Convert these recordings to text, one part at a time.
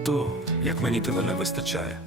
тату, як мені тебе не вистачає.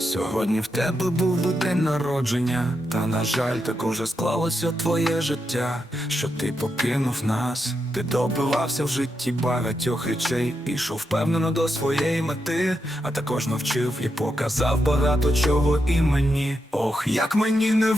Сьогодні в тебе був би день народження, та на жаль, так уже склалося твоє життя, що ти покинув нас, ти добивався в житті багатьох речей, пішов впевнено до своєї мети, а також навчив і показав багато чого і мені. Ох, як мені не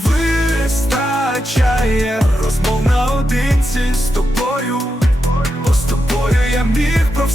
вистачає розмов наодинці з тобою,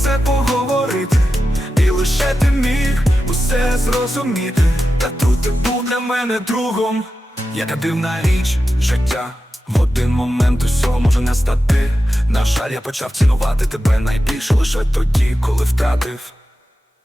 все поговорити. І лише ти міг усе зрозуміти, та тут ти був для мене другом. Яка дивна річ життя. В один момент усього може не стати. На жаль, я почав цінувати тебе найбільше лише тоді, коли втратив.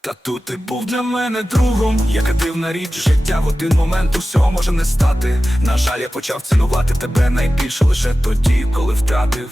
Та тут ти був для мене другом, яка дивна річ життя в один момент усього може не стати. На жаль, я почав цінувати тебе найбільше лише тоді, коли втратив.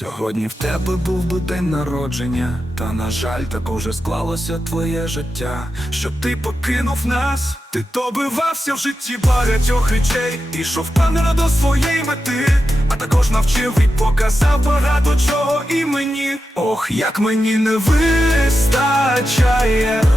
Сьогодні в тебе був би день народження, та на жаль, так уже склалося твоє життя, що ти покинув нас, ти добивався в житті багатьох речей, ішов впевнено до своєї мети, а також навчив і показав багато чого і мені. Ох, як мені не вистачає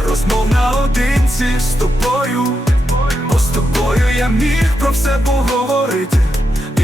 розмов наодинці з тобою, бо з тобою я міг про все поговорити.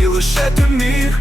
І лише ти міг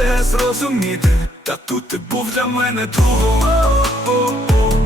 усе зрозуміти, та тут ти був для мене другом.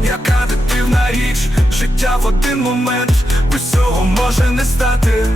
Яка дивна річ, життя в один момент усього може не стати.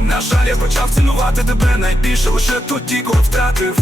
На жаль, я почав цінувати тебе найбільше лише тоді, коли втратив.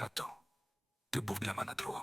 Тату, ти був для мене другом.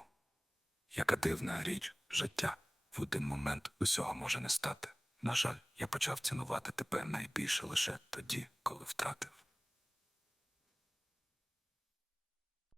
Яка дивна річ життя в один момент усього може не стати. На жаль, я почав цінувати тебе найбільше лише тоді, коли втратив.